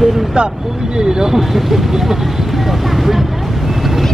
côn tập cũng gì đâu.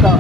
Tập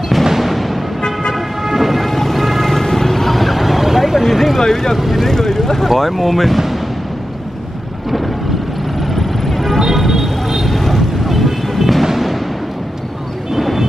đấy còn nhìn thấy người bây giờ không nhìn thấy người nữa. Khói mô mình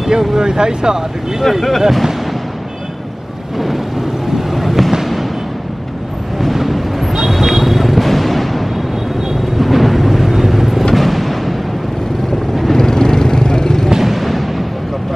nhiều người thấy sợ thì quý vị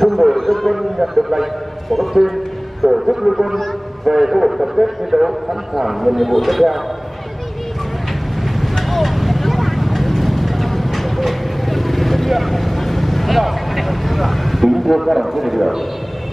quân đội dân quân nhận được lệnh của cấp trên tổ chức lưu quân về khu vực tập kết chiến đấu sẵn sàng nhận nhiệm vụ tiếp theo. Kính thưa các đồng chí đại biểu,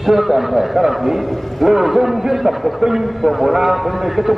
thưa toàn thể các đồng chí, nội dung diễn tập thực tinh của mùa lao đến đây kết thúc.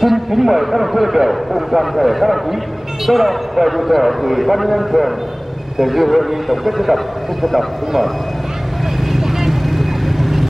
Xin kính mời các đồng chí đại biểu cùng toàn thể các đồng chí cơ động về trụ sở ủy ban nhân dân phường để dự hội nghị tổng kết diễn tập. Xin trân trọng kính mời.